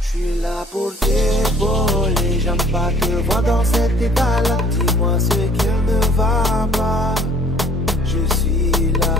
Je suis là pour t'épauler, j'aime pas te voir dans cet état-là. Dis-moi ce qui ne va pas, je suis là.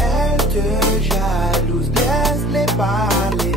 Elle te jalouse, laisse-les parler.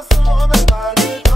De toute façon, on n'a pas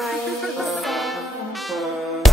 my soul.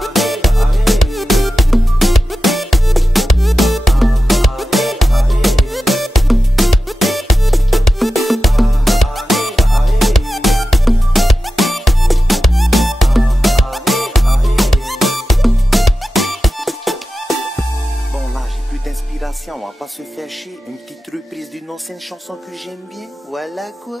D'inspiration, on va pas se faire chier. Une petite reprise d'une ancienne chanson que j'aime bien. Voilà quoi.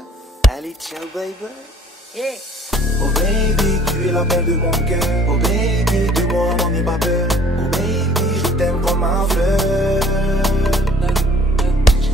Allez, ciao, bye bye. Oh baby, tu es la belle de mon cœur. Oh baby, de moi n'en ai pas peur. Oh baby, je t'aime comme un fleur.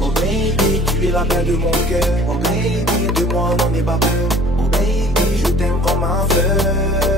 Oh baby, tu es la belle de mon cœur. Oh baby, de moi n'en ai pas peur. Oh baby, je t'aime comme un fleur.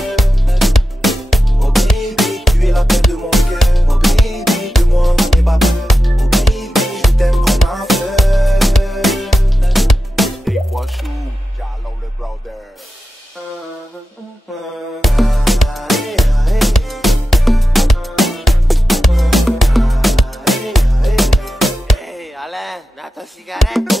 Picolé, nata cigarete.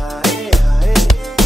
Aê, aê.